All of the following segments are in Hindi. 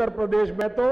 उत्तर प्रदेश में तो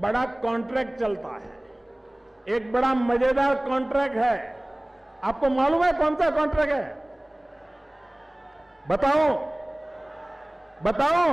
बड़ा कॉन्ट्रैक्ट चलता है। एक बड़ा मज़ेदार कॉन्ट्रैक्ट है। आपको मालूम है कौन सा कॉन्ट्रैक्ट है? बताओ। बताओ।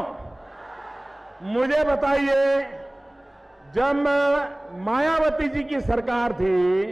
मुझे बताइए, जब मायावती जी की सरकार थी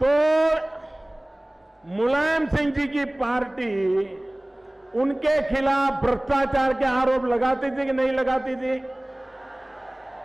तो मुलायम सिंह जी की पार्टी उनके खिलाफ भ्रष्टाचार के आरोप लगाती थी कि नहीं लगाती थी?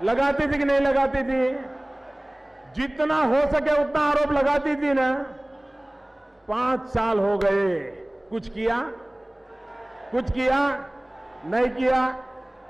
लगाती थी कि नहीं लगाती थी? जितना हो सके उतना आरोप लगाती थी ना। पाँच साल हो गए। कुछ किया? कुछ किया? नहीं किया।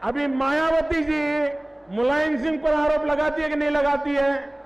अभी मायावती जी मुलायम सिंह पर आरोप लगाती है कि नहीं लगाती है?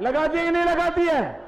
लगाती है कि नहीं लगाती है?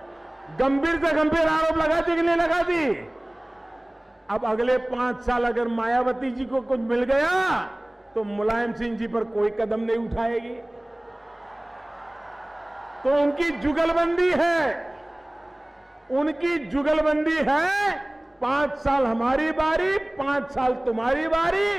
गंभीर से गंभीर आरोप लगाती है कि नहीं लगाती? अब अगले पाँच साल अगर मायावती जी को कुछ मिल गया तो मुलायम सिंह जी पर कोई कदम नहीं उठाएगी। तो उनकी जुगलबंदी है। उनकी जुगलबंदी है। पाँच साल हमारी बारी, पाँच साल तुम्हारी बारी।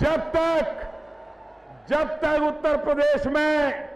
जब तक जब तक उत्तर प्रदेश में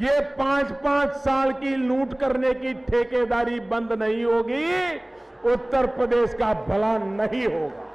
ये पाँच पाँच साल की लूट करने की ठेकेदारी बंद नहीं होगी, उत्तर प्रदेश का भला नहीं होगा।